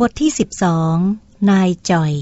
บทที่สิบสองนายจ่อย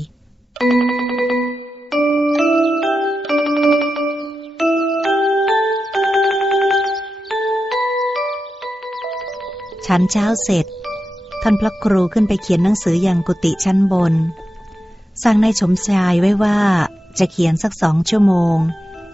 ฉันเช้าเสร็จ ท่านพระครูขึ้นไปเขียนหนังสืออย่างกุฏิชั้นบน สั่งนายสมชายไว้ว่าจะเขียนสักสองชั่วโมง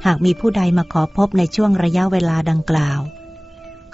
หากมีผู้ใดมาขอพบในช่วงระยะเวลาดังกล่าว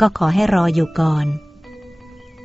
ก็ขอให้รออยู่ก่อน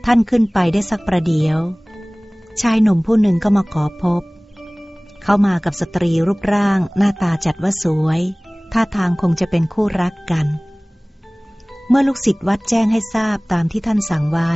ท่านขึ้นไปได้สักประเดี๋ยว ชายหนุ่มผู้หนึ่งก็มาขอพบ เขามากับสตรีรูปร่างหน้าตาจัดว่าสวย ท่าทางคงจะเป็นคู่รักกัน เมื่อลูกศิษย์วัดแจ้งให้ทราบตามที่ท่านสั่งไว้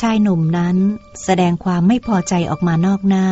ชายหนุ่มนั้นแสดงความไม่พอใจออกมานอกหน้า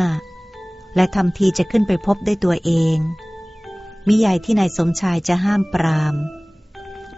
และทำทีจะขึ้นไปพบด้วยตัวเองมิใหญ่ที่นายสมชายจะห้ามปราม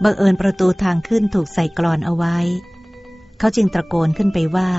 บังเอิญประตูทางขึ้นถูกใส่กรอนเอาไว้ เขาจึงตะโกนขึ้นไปว่า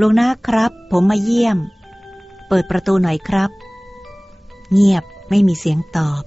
ลวงนาครับ ผมมาเยี่ยม เปิดประตูหน่อยครับ เงียบไม่มีเสียงตอบ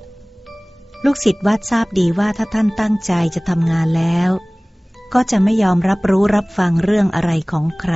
ลูกศิษย์วัดทราบดีว่าถ้าท่านตั้งใจจะทำงานแล้ว ก็จะไม่ยอมรับรู้รับฟังเรื่องอะไรของใคร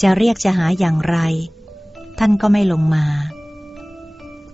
จะเรียกจะหาอย่างไร ท่านก็ไม่ลงมา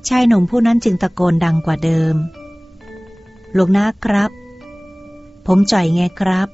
ชายหนุ่มผู้นั้นจึงตะโกนดังกว่าเดิมหลวงนาครับ ผมจ่อยไงครับ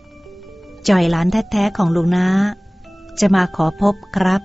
จ่อยหลานแท้ๆของลวงนา จะมาขอพบครับ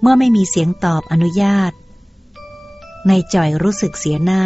เมื่อไม่มีเสียงตอบอนุญาต ในจ่อยรู้สึกเสียหน้า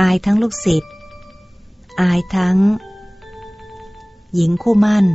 อายทั้งลูกศิษย์อายทั้ง หญิงคู่มั่น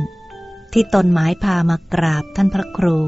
ที่ตนหมายพามากราบท่านพระครู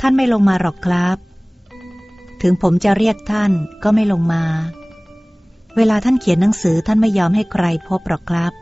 ท่านไม่ลงมาหรอกครับ ถึงผมจะเรียกท่านก็ไม่ลงมา เวลาท่านเขียนหนังสือท่านไม่ยอมให้ใครพบหรอกครับ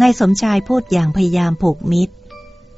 นายสมชายพูดอย่างพยายามผูกมิตร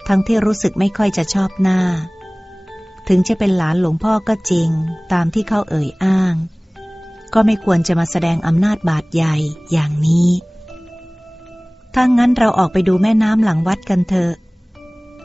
ทั้งที่รู้สึกไม่ค่อยจะชอบหน้า ถึงจะเป็นหลานหลวงพ่อก็จริง ตามที่เขาเอ่ยอ้าง ก็ไม่ควรจะมาแสดงอำนาจบาดใหญ่อย่างนี้ถ้างั้นเราออกไปดูแม่น้ำหลังวัดกันเถอะ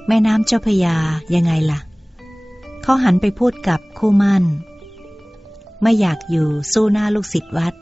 แม่น้ำเจ้าพยายังไงล่ะ เขาหันไปพูดกับคู่มั่น ไม่อยากอยู่สู้หน้าลูกศิษย์วัด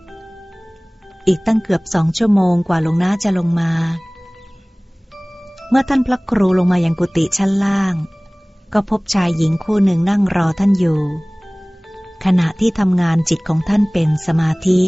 อีกตั้งเกือบสองชั่วโมงกว่าลงน้าจะลงมา เมื่อท่านพระครูลงมายังกุฏิชั้นล่าง ก็พบชายหญิงคู่หนึ่งนั่งรอท่านอยู่ ขณะที่ทำงานจิตของท่านเป็นสมาธิ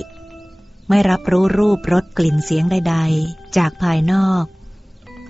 ไม่รับรู้รูปรสกลิ่นเสียงใด ๆ จากภายนอก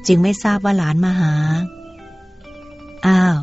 จึงไม่ทราบว่าหลานมาหา อ้าว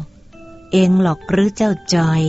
เองหลอกหรือเจ้าจอย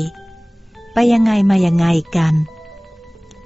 ไปยังไงมายังไงกัน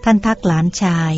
ท่านทักหลานชาย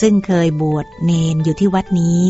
ซึ่งเคยบวชเนนอยู่ที่วัดนี้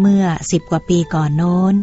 เมื่อสิบกว่าปีก่อนโน้น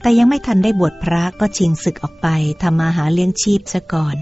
แต่ยังไม่ทันได้บวชพระก็ชิงศึกออกไปทำมาหาเลี้ยงชีพซะก่อน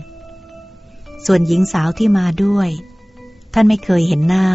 ส่วนหญิงสาวที่มาด้วย ท่านไม่เคยเห็นหน้า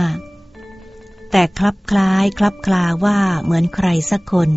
แต่คลับคล้ายคลับคลาว่าเหมือนใครสักคน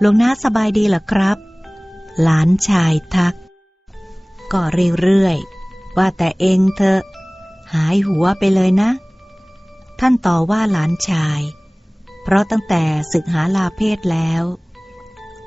หลวงน้าสบายดีหรอครับ หลานชายทัก ก็เรื่อยๆ ว่าแต่เองเธอหายหัวไปเลยนะ ท่านต่อว่าหลานชาย เพราะตั้งแต่ศึกหาลาเพศแล้ว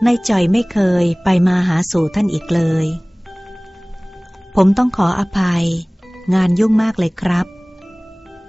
นายจ่อยไม่เคยไปมาหาสู่ท่านอีกเลย ผมต้องขออภัย งานยุ่งมากเลยครับ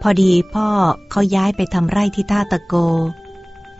พอดีพ่อเขาย้ายไปทำไร่ที่ท่าตะโก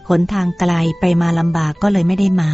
หนทางไกลไปมาลำบากก็เลยไม่ได้มา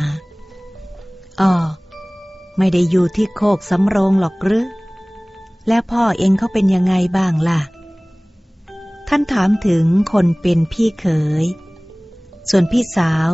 อ๋อไม่ได้อยู่ที่โคกสำโรงหรอกหรือ แล้วพ่อเองเขาเป็นยังไงบ้างล่ะ ท่านถามถึงคนเป็นพี่เขย ส่วนพี่สาว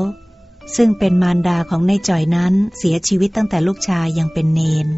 ซึ่งเป็นมารดาของนายจ่อยนั้นเสียชีวิตตั้งแต่ลูกชายยังเป็นเนน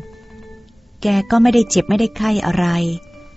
แกก็ไม่ได้เจ็บไม่ได้ไข้อะไร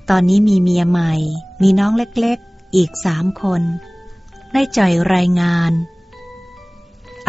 ตอนนี้มีเมียใหม่ มีน้องเล็กๆ อีกสามคนนายจ่อยรายงาน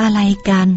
อะไรกัน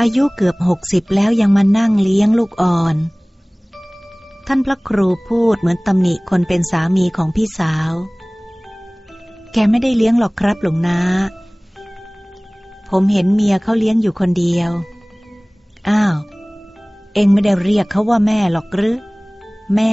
อายุเกือบหกสิบแล้วยังมานั่งเลี้ยงลูกอ่อน ท่านพระครูพูดเหมือนตำหนิคนเป็นสามีของพี่สาว แกไม่ได้เลี้ยงหรอกครับหลวงนา ผมเห็นเมียเขาเลี้ยงอยู่คนเดียว อ้าว เองไม่ได้เรียกเขาว่าแม่หรอกหรือ แม่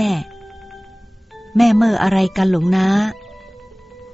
แม่เมื่ออะไรกันหลงนะ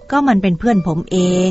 ก็มันเป็นเพื่อนผมเอง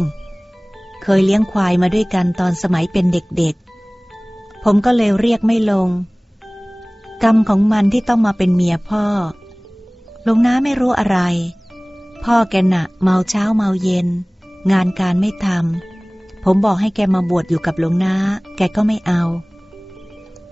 เคยเลี้ยงควายมาด้วยกันตอนสมัยเป็นเด็กๆ ผมก็เลยเรียกไม่ลง กรรมของมันที่ต้องมาเป็นเมียพ่อ ลงน้าไม่รู้อะไร พ่อแกหนะเมาเช้าเมาเย็น งานการไม่ทำ ผมบอกให้แกมาบวชอยู่กับหลวงนาแกก็ไม่เอา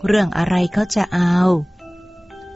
เรื่องอะไรเขาจะเอา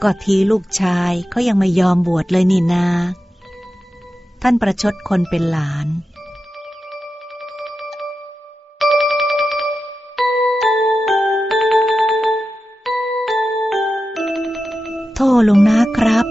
ก็ทีลูกชายเขายังไม่ยอมบวชเลยนี่นา ท่านประชดคนเป็นหลานโทษลงนะครับ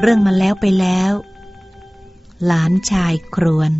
เรื่องมันแล้วไปแล้ว หลานชายครวน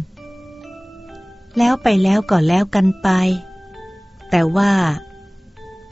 แล้วไปแล้วก็แล้วกันไป แต่ว่า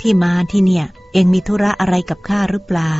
ที่มาที่เนี่ย เองมีธุระอะไรกับข้าหรือเปล่า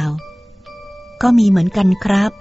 ก็มีเหมือนกันครับ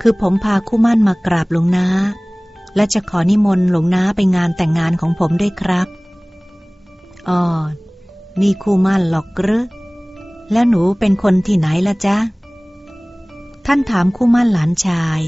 คือผมพาคู่มั่นมากราบหลวงนาและจะขอนิมนต์หลวงนาไปงานแต่งงานของผมด้วยครับอ๋อนี่คู่มั่นหรอกหรือแล้วหนูเป็นคนที่ไหนละจ๊ะ ท่านถามคู่มั่นหลานชาย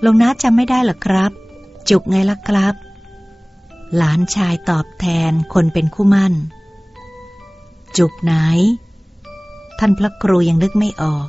หลวงนาจำไม่ได้หรอครับ จุกไงล่ะครับ หลานชายตอบแทนคนเป็นคู่มั่น จุกไหน ท่านพระครูยังนึกไม่ออก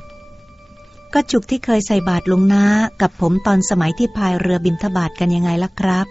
ก็จุกที่เคยใส่บาตรลุงนากับผมตอนสมัยที่พายเรือบินทบาทกันยังไงล่ะครับ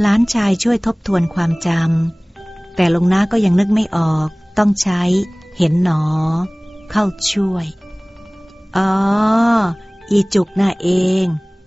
หลานชายช่วยทบทวนความจำแต่ลุงนาก็ยังนึกไม่ออก ต้องใช้ เห็นหนอ เข้าช่วย อ๋อ อีจุกน่าเอง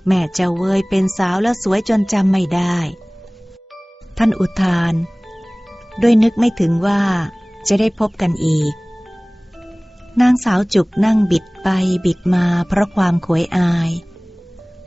แม่เจ้าเวยเป็นสาวแล้วสวยจนจำไม่ได้ ท่านอุทาน ด้วยนึกไม่ถึงว่าจะได้พบกันอีก นางสาวจุกนั่งบิดไปบิดมาเพราะความขวยอาย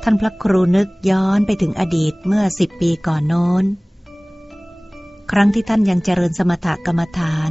ท่านพระครูนึกย้อนไปถึงอดีตเมื่อสิบปีก่อนโน้น ครั้งที่ท่านยังเจริญสมถกรรมฐาน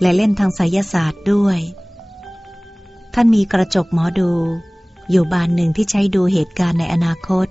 และเล่นทางไสยศาสตร์ด้วย ท่านมีกระจกหมอดู อยู่บานหนึ่งที่ใช้ดูเหตุการณ์ในอนาคต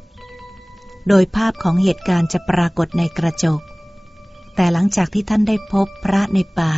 โดยภาพของเหตุการณ์จะปรากฏในกระจก แต่หลังจากที่ท่านได้พบพระในป่า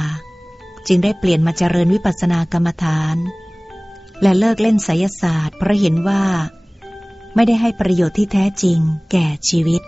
จึงได้เปลี่ยนมาเจริญวิปัสสนากรรมฐาน และเลิกเล่นไสยศาสตร์ เพราะเห็นว่า ไม่ได้ให้ประโยชน์ที่แท้จริงแก่ชีวิต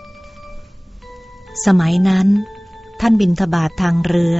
สมัยนั้น ท่านบินทบาททางเรือ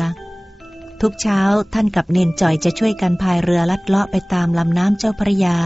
ทุกเช้าท่านกับเนนจ่อยจะช่วยกันพายเรือลัดเลาะไปตามลำน้ำเจ้าพระยา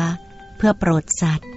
เพื่อโปรดสัตว์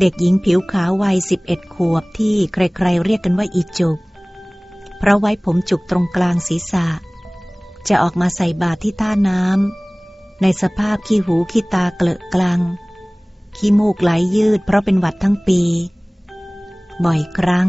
เด็กหญิงผิวขาววัยสิบเอ็ดขวบที่ใครๆเรียกกันว่าอีจุก เพราะไว้ผมจุกตรงกลางศีรษะ จะออกมาใส่บาตรที่ท่าน้ำในสภาพขี้หูขี้ตาเกลอะกลัง ขี้มูกไหลยยืดเพราะเป็นหวัดทั้งปี บ่อยครั้ง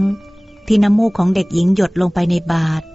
ที่น้ำมูกของเด็กหญิงหยดลงไปในบาตร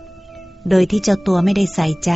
โดยที่เจ้าตัวไม่ได้ใส่ใจ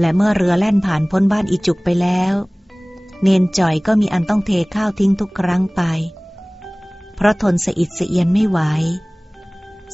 และเมื่อเรือแล่นผ่านพ้นบ้านอีจุกไปแล้ว เนนจ่อยก็มีอันต้องเทข้าวทิ้งทุกครั้งไป เพราะทนสะอิดสะเอียนไม่ไหว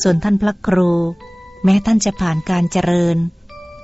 ส่วนท่านพระครู แม้ท่านจะผ่านการเจริญ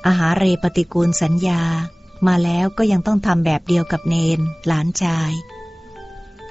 อาหารเรปฏิกูลสัญญา มาแล้วก็ยังต้องทำแบบเดียวกับเนนหลานชาย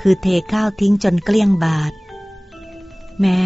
คือเทข้าวทิ้งจนเกลี้ยงบาท แม้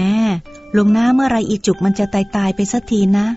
ลุงน้าเมื่อไรอีจุกมันจะตายตายไปสักทีนะ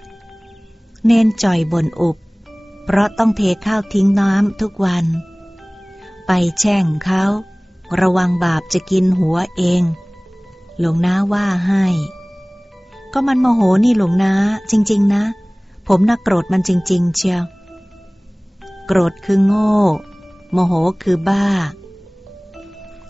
เนนจ่อยบ่นอุบ เพราะต้องเทข้าวทิ้งน้ำทุกวัน แช่งเขา ระวังบาปจะกินหัวเอง หลวงน้าว่าให้ ก็มันโมโหนี่หลวงน้า จริง ๆ นะ ผมน่าโกรธมันจริง ๆ เชียวโกรธคือโง่ โมโหคือบ้า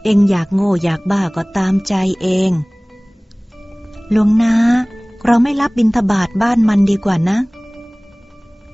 เองอยากโง่อยากบ้าก็ตามใจเองหลวงนาเราไม่รับบิณฑบาตบ้านมันดีกว่านะ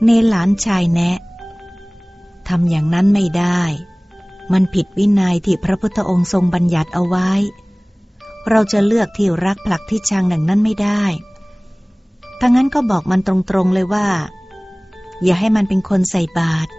เนหลานชายแนะทำอย่างนั้นไม่ได้ มันผิดวินัยที่พระพุทธองค์ทรงบัญญัติเอาไว้ เราจะเลือกที่รักผลักที่ชังหนังนั้นไม่ได้ทั้งนั้นก็บอกมันตรงๆเลยว่า อย่าให้มันเป็นคนใส่บาตร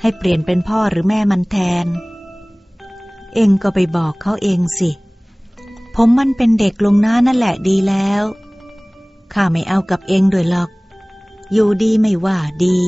ให้เปลี่ยนเป็นพ่อหรือแม่มันแทน เองก็ไปบอกเขาเองสิ ผมมันเป็นเด็กลงหน้านั่นแหละดีแล้วข้าไม่เอากับเองด้วยหรอก อยู่ดีไม่ว่าดี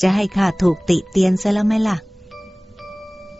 จะให้ข้าถูกติเตียนซะแล้วไหมล่ะ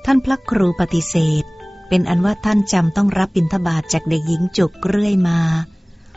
ท่านพระครูปฏิเสธ เป็นอันว่าท่านจำต้องรับบิณฑบาตจากเด็กหญิงจุกเรื่อยมา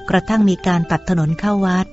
กระทั่งมีการตัดถนนเข้าวัด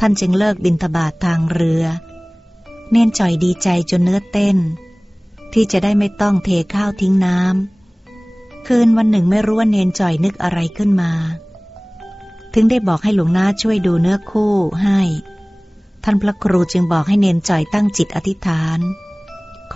ท่านจึงเลิกบิณฑบาตทางเรือ เน้นจ่อยดีใจจนเนื้อเต้น ที่จะได้ไม่ต้องเทข้าวทิ้งน้ำคืนวันหนึ่งไม่รู้ว่าเนนจ่อยนึกอะไรขึ้นมา ถึงได้บอกให้หลวงนาช่วยดูเนื้อคู่ให้ ท่านพระครูจึงบอกให้เนนจ่อยตั้งจิตอธิษฐาน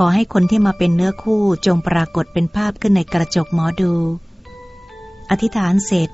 อให้คนที่มาเป็นเนื้อคู่จงปรากฏเป็นภาพขึ้นในกระจกหมอดู อธิษฐานเสร็จ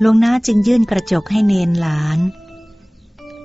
หลวงน้าจึงยื่นกระจกให้เนนหลาน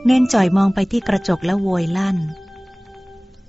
เนนจ่อยมองไปที่กระจกแล้วโวยลั่น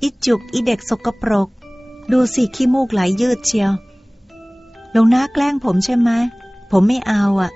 อิจุกอีเด็กสกปรก ดูสิขี้มูกไหลยืดเชียวหลวงน้าแกล้งผมใช่ไหมผมไม่เอาอะ่ะ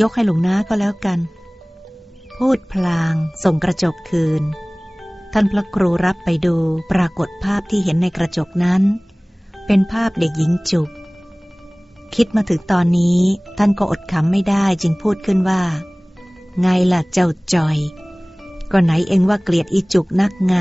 ยกให้หลวงน้าก็แล้วกัน พูดพลาง ส่งกระจกคืน ท่านพระครูรับไปดูปรากฏภาพที่เห็นในกระจกนั้น เป็นภาพเด็กหญิงจุกคิดมาถึงตอนนี้ท่านก็อดขำไม่ได้จึงพูดขึ้นว่า ไงล่ะเจ้าจอย ก็ไหนเองว่าเกลียดอีจุกนักไง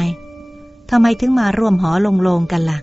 ทำไมถึงมาร่วมหอลงโลงกันละ่ะ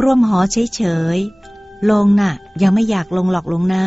ร่วมหอเฉยๆลงน่ะ ยังไม่อยากลงหลอกลงนะ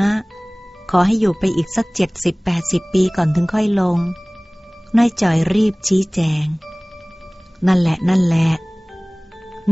ขอให้อยู่ไปอีกสักเจ็ดสิบแปดสิบปีก่อนถึงค่อยลงนายจอยรีบชี้แจง นั่นแหละนั่นแหละ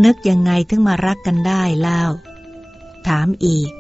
นึกยังไงถึงมารักกันได้เล่า ถามอีก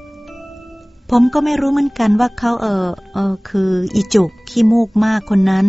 ผมก็ไม่รู้เหมือนกันว่าเขาเออเออคืออีจุกขี้มูกมากคนนั้น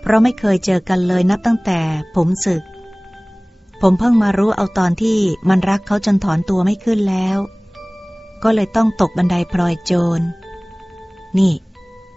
เพราะไม่เคยเจอกันเลยนับตั้งแต่ผมศึก ผมเพิ่งมารู้เอาตอนที่มันรักเขาจนถอนตัวไม่ขึ้นแล้ว ก็เลยต้องตกบันไดพลอยโจร นี่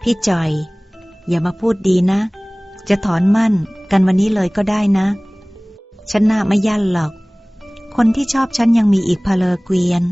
พี่จอย อย่ามาพูดดีนะ จะถอนมั่นกันวันนี้เลยก็ได้นะ ฉันน่าไม่ยั่นหรอก คนที่ชอบฉันยังมีอีกพเลเกวียน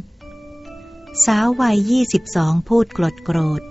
สาววัยยี่สิบสองพูดโกรธโกรธ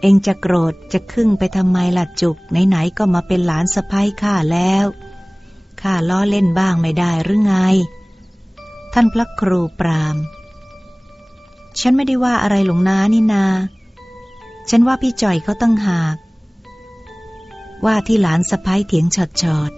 เองจะโกรธจะครึ่งไปทำไมล่ะจุก ไหนๆก็มาเป็นหลานสะพ้ยข้าแล้วข้าล้อเล่นบ้างไม่ได้หรือไง ท่านพระครูปราม ฉันไม่ได้ว่าอะไรหลวงนานี่นา ฉันว่าพี่จ่อยเขาตั้งหาก ว่าที่หลานสะพ้ายเถียงฉอดฉอด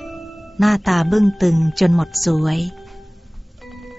หน้าตาบึ้งตึงจนหมดสวย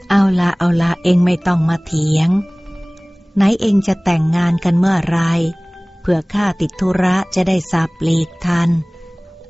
เอาละเอาละเองไม่ต้องมาเถียง ไหนเองจะแต่งงานกันเมื่อไรเผื่อข้าติดธุระจะได้สับปลีกทัน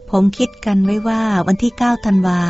ผมคิดกันไว้ว่าวันที่เก้าธันวา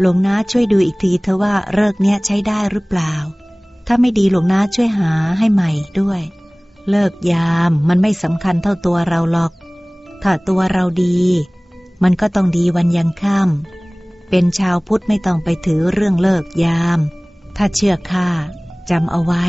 หลวงน้าช่วยดูอีกทีเถอว่าเลิกเนี้ยใช้ได้หรือเปล่า ถ้าไม่ดีหลวงน้าช่วยหาให้ใหม่ด้วย เลิกยามมันไม่สำคัญเท่าตัวเราหรอก ถ้าตัวเราดี มันก็ต้องดีวันยังค่ำเป็นชาวพุทธไม่ต้องไปถือเรื่องเลิกยาม ถ้าเชื่อข้าจำเอาไว้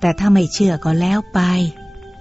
แต่ถ้าไม่เชื่อก็แล้วไป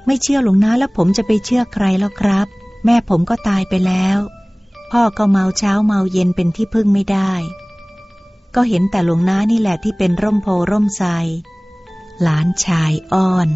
ไม่เชื่อหลวงนาแล้วผมจะไปเชื่อใครแล้วครับ แม่ผมก็ตายไปแล้ว พ่อก็เมาเช้าเมาเย็นเป็นที่พึ่งไม่ได้ ก็เห็นแต่หลวงนานี่แหละที่เป็นร่มโพร่มไทรหลานชายอ้อน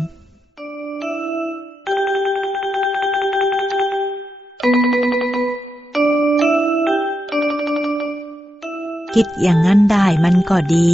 คิดอย่างนั้นได้มันก็ดี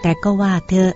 แต่ก็ว่าเถอะ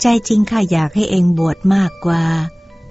ใจจริงข้าอยากให้เองบวชมากกว่า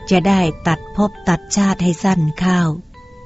จะได้ตัดภพตัดชาติให้สั้นเข้า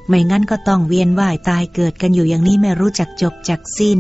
ไม่งั้นก็ต้องเวียนว่ายตายเกิดกันอยู่อย่างนี้ไม่รู้จักจบจักสิ้น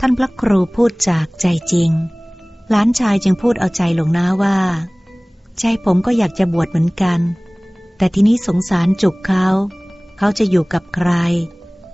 ท่านพระครูพูดจากใจจริง หลานชายจึงพูดเอาใจหลวงนาว่า ใจผมก็อยากจะบวชเหมือนกัน แต่ทีนี้สงสารจุกเขา เขาจะอยู่กับใคร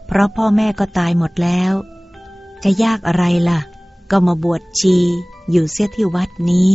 เพราะพ่อแม่ก็ตายหมดแล้ว จะยากอะไรล่ะ ก็มาบวชชีอยู่เสียที่วัดนี้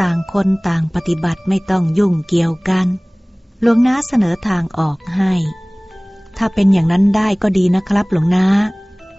ต่างคนต่างปฏิบัติไม่ต้องยุ่งเกี่ยวกันหลวงน้าเสนอทางออกให้ ถ้าเป็นอย่างนั้นได้ก็ดีนะครับหลวงน้า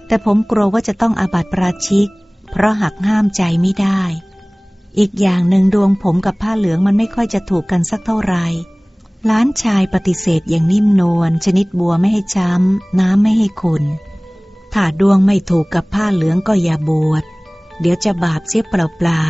แต่ผมกลัวว่าจะต้องอาบัติปราชิก เพราะหักห้ามใจไม่ได้ อีกอย่างหนึ่งดวงผมกับผ้าเหลืองมันไม่ค่อยจะถูกกันสักเท่าไหร่ล้านชายปฏิเสธอย่างนิ่มนวลชนิดบัวไม่ให้ช้ำ น้ำไม่ให้ขุน ถ้าดวงไม่ถูกกับผ้าเหลืองก็อย่าบวช เดี๋ยวจะบาปเสียเปล่า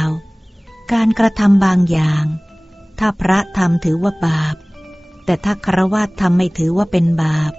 ๆ การกระทำบางอย่าง ถ้าพระทำถือว่าบาป แต่ถ้าครวาททำไม่ถือว่าเป็นบาป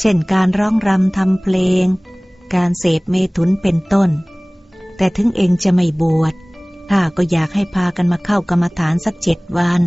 เช่นการร้องรำทำเพลง การเสพเมถุนเป็นต้น แต่ถึงเองจะไม่บวชข้าก็อยากให้พากันมาเข้ากรรมฐานสักเจ็ดวัน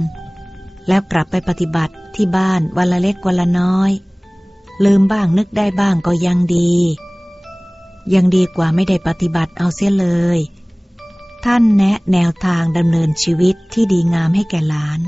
แล้วกลับไปปฏิบัติที่บ้านวันละเล็กวันละน้อย ลืมบ้างนึกได้บ้างก็ยังดี ยังดีกว่าไม่ได้ปฏิบัติเอาเสียเลย ท่านแนะแนวทางดำเนินชีวิตที่ดีงามให้แก่หลาน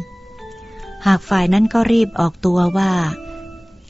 หากฝ่ายนั้นก็รีบออกตัวว่า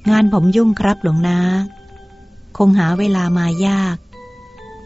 งานผมยุ่งครับหลวงนา คงหาเวลามายาก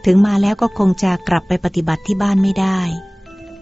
ถึงมาแล้วก็คงจะกลับไปปฏิบัติที่บ้านไม่ได้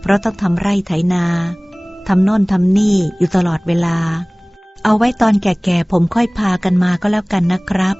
เพราะต้องทำไร่ไถนาทำโน่นทำนี่อยู่ตลอดเวลา เอาไว้ตอนแก่ๆผมค่อยพากันมาก็แล้วกันนะครับ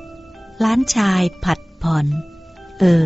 ล้านชายผัดผ่อน เออ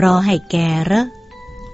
รอให้แกเหรอ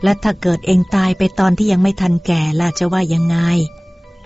และถ้าเกิดเองตายไปตอนที่ยังไม่ทันแก่ล่ะจะว่ายังไง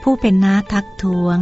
ผู้เป็นน้าทักท้วง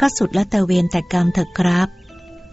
ก็สุดละแต่เวรแต่กรรมเถอะครับ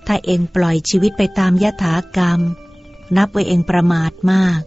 ถ้าเองปล่อยชีวิตไปตามยถากรรม นับว่าเองประมาทมาก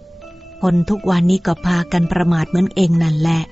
คนทุกวันนี้ก็พากันประมาทเหมือนเองนั่นแหละ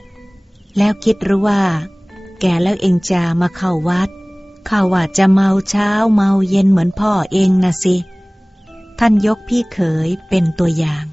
แล้วคิดหรือว่า แก่แล้วเองจะมาเข้าวัดข้าว่าจะเมาเช้าเมาเย็นเหมือนพ่อเองนะสิ ท่านยกพี่เขยเป็นตัวอย่าง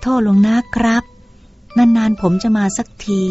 โทษหลวงนาครับ นานๆผมจะมาสักที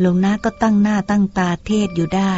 หลวงนาก็ตั้งหน้าตั้งตาเทศอยู่ได้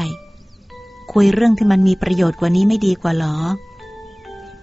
คุยเรื่องที่มันมีประโยชน์กว่านี้ไม่ดีกว่าหรอ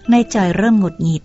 ในจอยเริ่มหงุดหงิด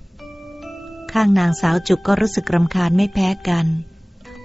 ข้างนางสาวจุกก็รู้สึกรำคาญไม่แพ้กัน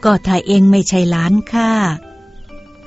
ก็ถ้าเองไม่ใช่หลานข้า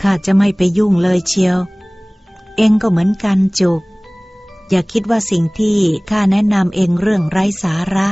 ข้าจะไม่ไปยุ่งเลยเชียว เองก็เหมือนกันจุก อย่าคิดว่าสิ่งที่ข้าแนะนำเองเรื่องไร้สาระ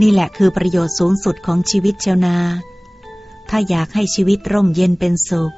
นี่แหละคือประโยชน์สูงสุดของชีวิตเชานา ถ้าอยากให้ชีวิตร่มเย็นเป็นสุข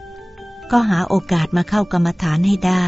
ก็หาโอกาสมาเข้ากรรมฐานให้ได้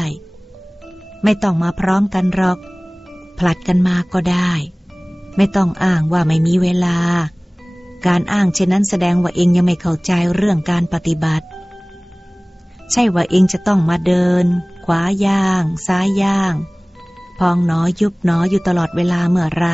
ไม่ต้องมาพร้อมกันหรอก ผลัดกันมาก็ได้ ไม่ต้องอ้างว่าไม่มีเวลา การอ้างเช่นนั้นแสดงว่าเองยังไม่เข้าใจเรื่องการปฏิบัติ ใช่ว่าเองจะต้องมาเดิน ขวาย่าง ซ้ายย่าง พองหนอยุบหนออยู่ตลอดเวลาเมื่อไร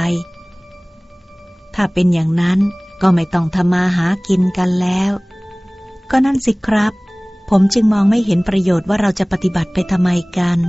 ถ้าเป็นอย่างนั้นก็ไม่ต้องทำมาหากินกันแล้ว ก็นั่นสิครับ ผมจึงมองไม่เห็นประโยชน์ว่าเราจะปฏิบัติไปทำไมกัน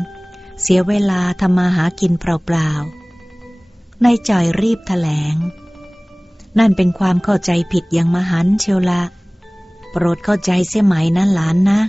เสียเวลาทำมาหากินเปล่าๆนายจ่อยรีบถแถลง นั่นเป็นความเข้าใจผิดอย่างมหันเชียวละโปรดเข้าใจเสียไหมนะหลานนะ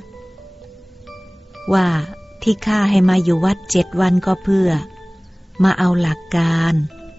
ว่าที่ข้าให้มาอยู่วัดเจ็ดวันก็เพื่อ มาเอาหลักการ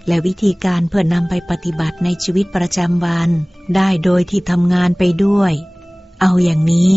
และวิธีการเพื่อนำไปปฏิบัติในชีวิตประจำวัน ได้โดยที่ทำงานไปด้วย เอาอย่างนี้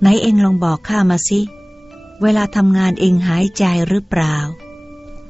ไหนเองลองบอกข้ามาสิ เวลาทำงานเองหายใจหรือเปล่า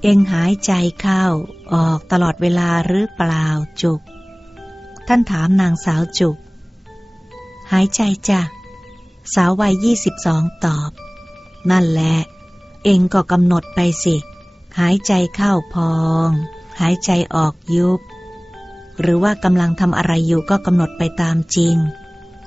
เองหายใจเข้าออกตลอดเวลาหรือเปล่าจุก ท่านถามนางสาวจุก หายใจจ้ะ สาววัยยี่สิบสองตอบ นั่นแหละ เองก็กำหนดไปสิ หายใจเข้าพอง หายใจออกยุบ หรือว่ากำลังทำอะไรอยู่ก็กำหนดไปตามจริง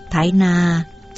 ไถนา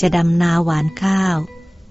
จะดำนาหวานข้าว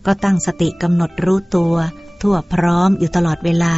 ก็ตั้งสติกำหนดรู้ตัว ทั่วพร้อมอยู่ตลอดเวลา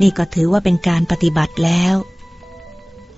นี่ก็ถือว่าเป็นการปฏิบัติแล้ว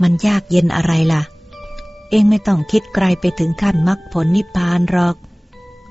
มันยากเย็นอะไรล่ะ เองไม่ต้องคิดไกลไปถึงขั้นมรรคผลนิพพานหรอก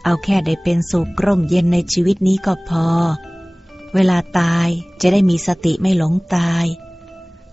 เอาแค่ได้เป็นสุขร่มเย็นในชีวิตนี้ก็พอ เวลาตายจะได้มีสติไม่หลงตาย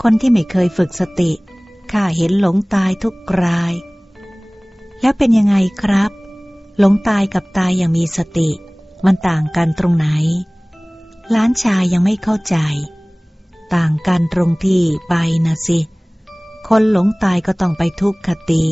คนที่ไม่เคยฝึกสติข้าเห็นหลงตายทุกราย แล้วเป็นยังไงครับ หลงตายกับตายอย่างมีสติ มันต่างกันตรงไหน ล้านชายยังไม่เข้าใจ ต่างกันตรงที่ไปนะสิ คนหลงตายก็ต้องไปทุกขติ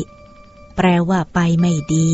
แปลว่าไปไม่ดี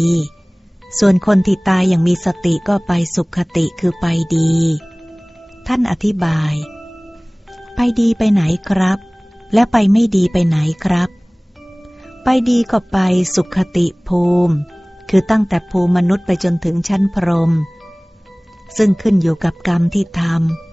ส่วนคนที่ตายอย่างมีสติก็ไปสุขติคือไปดี ท่านอธิบาย ไปดีไปไหนครับ และไปไม่ดีไปไหนครับ ไปดีก็ไปสุขติภูมิ คือตั้งแต่ภูมิมนุษย์ไปจนถึงชั้นพรหมซึ่งขึ้นอยู่กับกรรมที่ท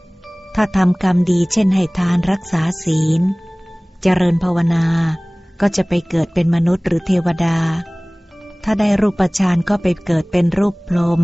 ำ ถ้าทำกรรมดีเช่นให้ทานรักษาศีล เจริญภาวนา ก็จะไปเกิดเป็นมนุษย์หรือเทวดา ถ้าได้รูปฌานก็ไปเกิดเป็นรูปพรหม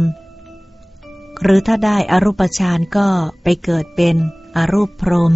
หรือถ้าได้อรูปฌานก็ไปเกิดเป็นอรูปพรหม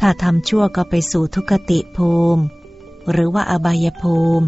ถ้าทำชั่วก็ไปสู่ทุกติภูมิ หรือว่าอบายภูมิ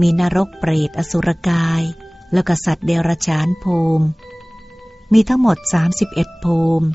มีนรกเปรตอสุรกาย แล้วก็สัตว์เดรัจฉานภูมิ มีทั้งหมด 31 ภูมิ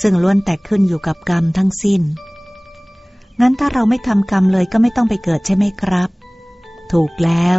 ซึ่งล้วนแต่ขึ้นอยู่กับกรรมทั้งสิ้น งั้นถ้าเราไม่ทำกรรมเลยก็ไม่ต้องไปเกิดใช่ไหมครับ ถูกแล้ว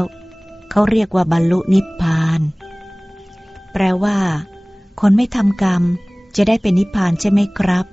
เขาเรียกว่าบรรลุนิพพาน แปลว่า คนไม่ทำกรรมจะได้เป็นนิพพานใช่ไหมครับ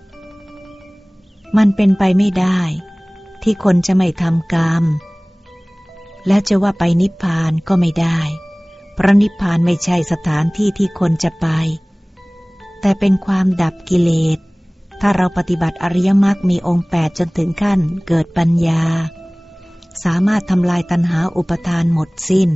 มันเป็นไปไม่ได้ ที่คนจะไม่ทำกรรม และจะว่าไปนิพพานก็ไม่ได้ เพราะนิพพานไม่ใช่สถานที่ที่คนจะไป แต่เป็นความดับกิเลส ถ้าเราปฏิบัติอริยมรรคมีองค์แปดจนถึงขั้นเกิดปัญญา สามารถทำลายตัณหาอุปทานหมดสิ้น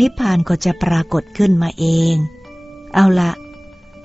นิพพานก็จะปรากฏขึ้นมาเอง เอาละ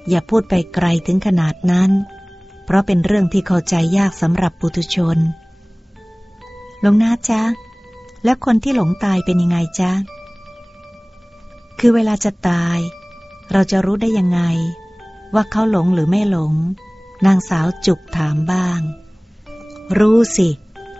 อย่าพูดไปไกลถึงขนาดนั้น เพราะเป็นเรื่องที่เข้าใจยากสำหรับปุถุชนหลวงนาจ๊ะ แล้วคนที่หลงตายเป็นยังไงจ๊ะ คือเวลาจะตาย เราจะรู้ได้ยังไง ว่าเขาหลงหรือไม่หลง นางสาวจุกถามบ้าง รู้สิ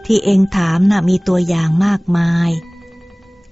ที่เองถามน่ะมีตัวอย่างมากมาย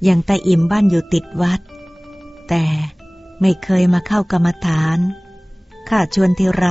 อย่างตาอิ่มบ้านอยู่ติดวัด แต่ ไม่เคยมาเข้ากรรมฐาน ข้าชวนทีไร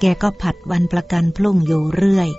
แกก็ผัดวันประกันพรุ่งอยู่เรื่อย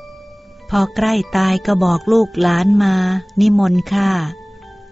พอใกล้ตายก็บอกลูกหลานมา นิมนต์ข้า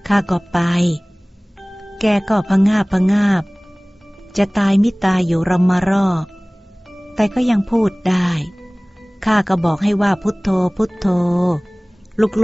ข้าก็ไป แกก็พะงาบพะงาบ จะตายมิตายอยู่รำมารอ แต่ก็ยังพูดได้ ข้าก็บอกให้ว่าพุทโธพุทโธ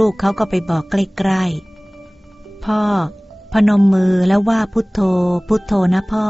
ลูกๆเขาก็ไปบอกใกล้ๆ พ่อ พนมมือแล้วว่าพุทโธ พุทโธนะพ่อ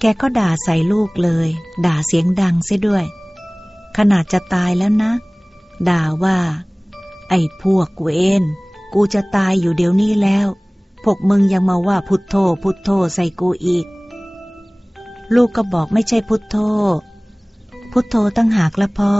แกก็ด่าใส่ลูกเลย ด่าเสียงดังเสียด้วย ขนาดจะตายแล้วนะ ด่าว่า ไอ้พวกเวนกูจะตายอยู่เดี๋ยวนี้แล้ว พวกมึงยังมาว่าพุทโธ พุทโธใส่กูอีก ลูกก็บอกไม่ใช่พุทโธ พุทโธตั้งหากละพ่อ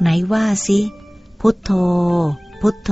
ไหนว่าสิ พุทโธ พุทโธ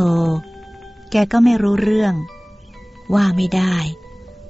แกก็ไม่รู้เรื่อง ว่าไม่ได้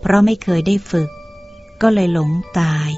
เพราะไม่เคยได้ฝึก ก็เลยหลงตาย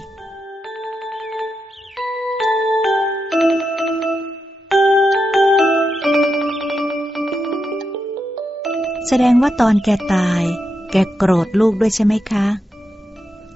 แสดงว่าตอนแกตาย แกโกรธลูกด้วยใช่ไหมคะ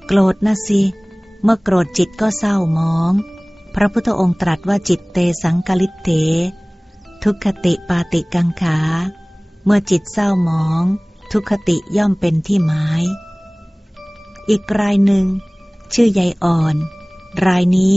โกรธนะสิ เมื่อโกรธจิตก็เศร้าหมอง พระพุทธองค์ตรัสว่าจิตเตสังกลิเถทุกขติปาติกังขา เมื่อจิตเศร้าหมอง ทุกขติย่อมเป็นที่หมาย อีกรายหนึ่ง ชื่อยายอ่อน รายนี้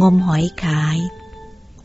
งมหอยขาย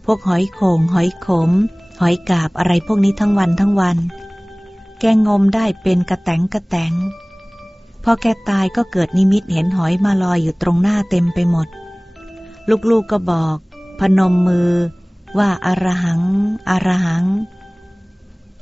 พวกหอยโขงหอยขม หอยกาบอะไรพวกนี้ทั้งวันทั้งวัน แกงมได้เป็นกระแตงกระแตงพอแกตายก็เกิดนิมิตเห็นหอยมาลอยอยู่ตรงหน้าเต็มไปหมด ลูกๆกก็บอก พนมมือ ว่าอารหัง อารหัง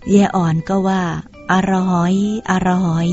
เยอ่อนก็ว่า อรหอย อรหอย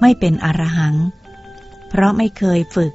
ไม่เป็นอรหัง เพราะไม่เคยฝึก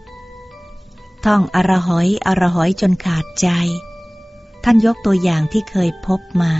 ท่องอรหอย อรหอยจนขาดใจ ท่านยกตัวอย่างที่เคยพบมา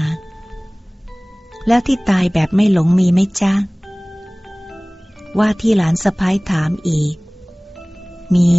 แล้วที่ตายแบบไม่หลงมีไหมจ๊ะว่าที่หลานสะพ้ายถามอีก มี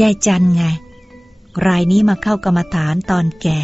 ยายจันไง รายนี้มาเข้ากรรมฐานตอนแก่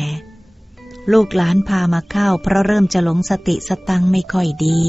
ลูกหลานพามาเข้า เพราะเริ่มจะหลงสติสตังไม่ค่อยดี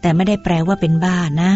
แต่ไม่ได้แปลว่าเป็นบ้านะ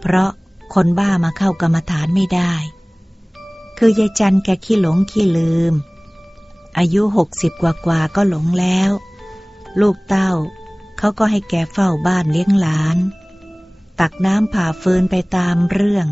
เพราะคนบ้ามาเข้ากรรมฐานไม่ได้ คือยายจันแกขี้หลงขี้ลืม อายุหกสิบกว่ากว่าก็หลงแล้ว ลูกเต้า เขาก็ให้แกเฝ้าบ้านเลี้ยงหลาน ตักน้ำผ่าฟืนไปตามเรื่อง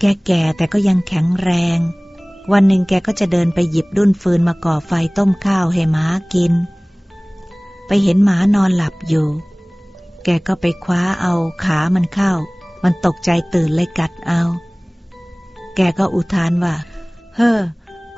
แกแก่แต่ก็ยังแข็งแรง วันหนึ่งแกก็จะเดินไปหยิบดุ้นฟืนมาก่อไฟต้มข้าวให้หมากิน ไปเห็นหมานอนหลับอยู่ แกก็ไปคว้าเอาขามันเข้า มันตกใจตื่นเลยกัดเอา แกก็อุทานว่า เฮ้อ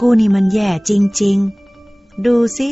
กูนี่มันแย่จริง ๆ ดูสิ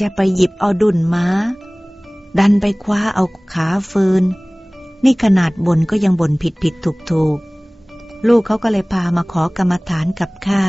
จะไปหยิบเอาดุนม้า ดันไปคว้าเอาขาฟืน นี่ขนาดบนก็ยังบ่นผิดผิดถูกถูก ลูกเขาก็เลยพามาขอกรรมฐานกับข้า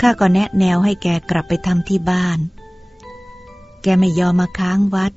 ข้าก็แนะแนวให้แกกลับไปทำที่บ้าน แกไม่ยอมมาค้างวัด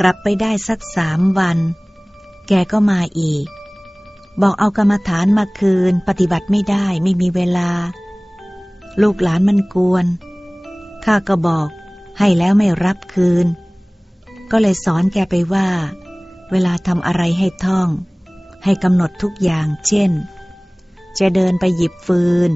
กลับไปได้สักสามวัน แกก็มาอีก บอกเอากรรมฐานมาคืน ปฏิบัติไม่ได้ไม่มีเวลา ลูกหลานมันกวน ข้าก็บอกให้แล้วไม่รับคืน ก็เลยสอนแกไปว่า เวลาทำอะไรให้ท่อง ให้กำหนดทุกอย่าง เช่น จะเดินไปหยิบฟืน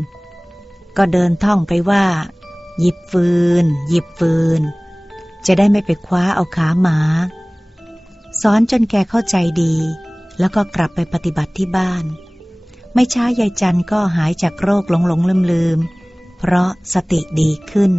ก็เดินท่องไปว่า หยิบฟืน หยิบฟืน จะได้ไม่ไปคว้าเอาขาหมาสอนจนแกเข้าใจดี แล้วก็กลับไปปฏิบัติที่บ้าน ไม่ช้ายายจันก็หายจากโรคหลงหลงลืมลืมเพราะสติดีขึ้น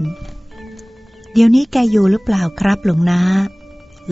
เดี๋ยวนี้แกอยู่หรือเปล่าครับหลวงนา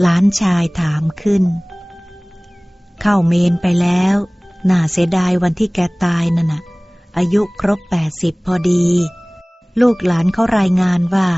หลานชายถามขึ้น เข้าเมนไปแล้ว น่าเสียดายวันที่แกตายนั่นน่ะ อายุครบแปดสิบพอดี ลูกหลานเขารายงานว่า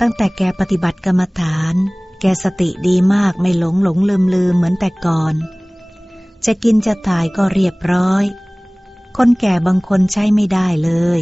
ตั้งแต่แกปฏิบัติกรรมฐาน แกสติดีมากไม่หลงหลงลืมลืมเหมือนแต่ก่อน จะกินจะถ่ายก็เรียบร้อย คนแก่บางคนใช้ไม่ได้เลย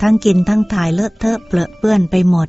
ทั้งกินทั้งถ่ายเลอะเทอะเปลอะเปื้อนไปหมด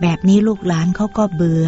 แบบนี้ลูกหลานเขาก็เบื่อ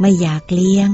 ไม่อยากเลี้ยง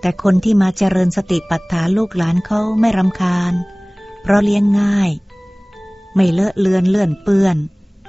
แต่คนที่มาเจริญสติปัฏฐานลูกหลานเขาไม่รำคาญ เพราะเลี้ยงง่าย ไม่เลอะเลือนเลื่อนเปื้อน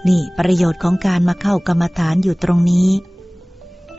นี่ประโยชน์ของการมาเข้ากรรมฐานอยู่ตรงนี้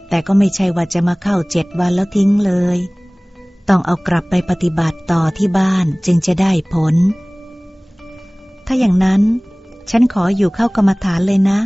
แต่ก็ไม่ใช่ว่าจะมาเข้าเจ็ดวันแล้วทิ้งเลย ต้องเอากลับไปปฏิบัติต่อที่บ้านจึงจะได้ผล ถ้าอย่างนั้นฉันขออยู่เข้ากรรมฐานเลยนะ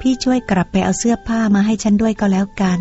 พี่ช่วยกลับไปเอาเสื้อผ้ามาให้ฉันด้วยก็แล้วกัน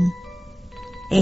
เอ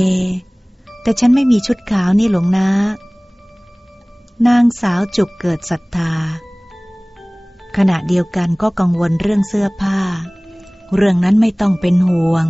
แต่ฉันไม่มีชุดขาวนี่หลวงนะนางสาวจุกเกิดศรัทธา ขณะเดียวกันก็กังวลเรื่องเสื้อผ้า เรื่องนั้นไม่ต้องเป็นห่วง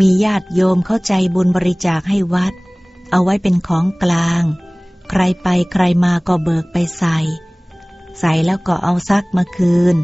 มีญาติโยมเข้าใจบุญบริจาคให้วัด เอาไว้เป็นของกลาง ใครไปใครมาก็เบิกไปใส่ ใส่แล้วก็เอาซักมาคืน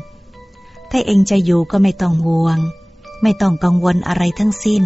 ถ้าเองจะอยู่ก็ไม่ต้องห่วง ไม่ต้องกังวลอะไรทั้งสิ้น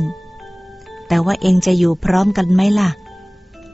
แต่ว่าเองจะอยู่พร้อมกันไหมล่ะ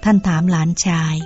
ท่านถามหลานชาย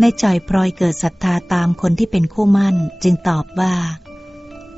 ในจ่อยพลอยเกิดศรัทธาตามคนที่เป็นคู่มั่น จึงตอบว่า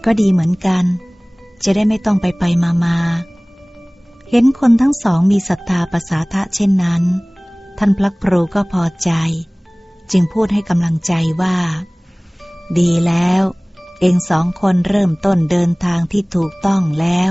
ก็ดีเหมือนกัน จะได้ไม่ต้องไปไปมามาเห็นคนทั้งสองมีศรัทธาประสาทะเช่นนั้น ท่านพระครูก็พอใจ จึงพูดให้กำลังใจว่า ดีแล้ว เองสองคนเริ่มต้นเดินทางที่ถูกต้องแล้ว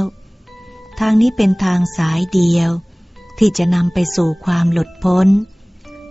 ทางนี้เป็นทางสายเดียว ที่จะนำไปสู่ความหลุดพ้น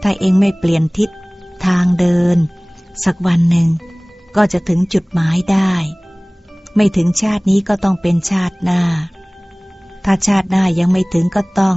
ถ้าเองไม่เปลี่ยนทิศทางเดิน สักวันหนึ่ง ก็จะถึงจุดหมายได้ ไม่ถึงชาตินี้ก็ต้องเป็นชาติหน้า ถ้าชาติหน้ายังไม่ถึงก็ต้อง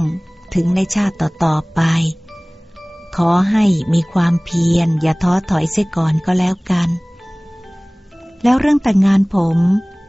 ถึงในชาติต่อๆไป ขอให้มีความเพียร อย่าท้อถอยเสียก่อนก็แล้วกัน แล้วเรื่องแต่งงานผม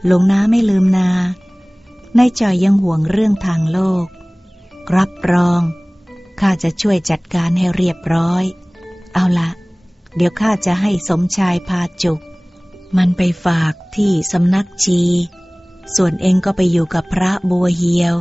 หลวงน้าไม่ลืมนา นายจ่อยยังห่วงเรื่องทางโลก รับรอง ข้าจะช่วยจัดการให้เรียบร้อย เอาละ เดี๋ยวข้าจะให้สมชายพาจุก มันไปฝากที่สำนักชี ส่วนเองก็ไปอยู่กับพระบัวเฮียว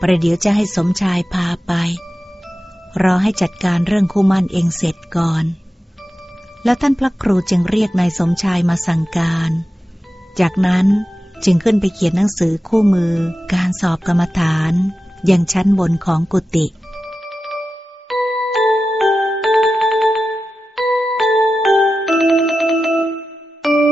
ประเดี๋ยวจะให้สมชายพาไป รอให้จัดการเรื่องคู่มั่นเองเสร็จก่อน แล้วท่านพระครูจึงเรียกนายสมชายมาสั่งการ จากนั้น จึงขึ้นไปเขียนหนังสือคู่มือ การสอบกรรมฐาน ยังชั้นบนของกุฏิ